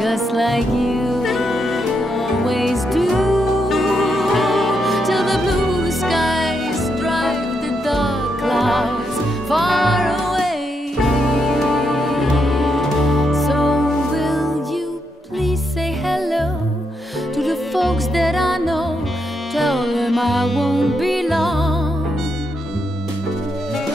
just like you.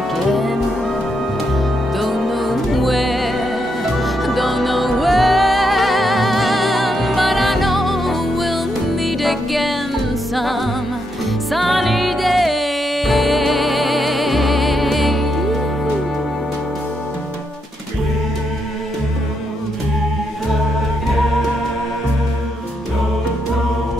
again. Don't know where, don't know when, but I know we'll meet again some sunny.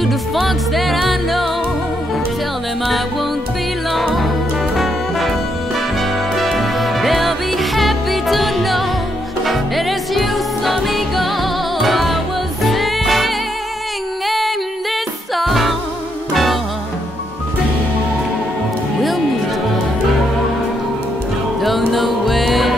to the folks that I know. Tell them I won't be long. They'll be happy to know that as you saw me go, I was singing this song. We'll meet again. Don't know where.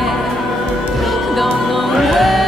Don't know where.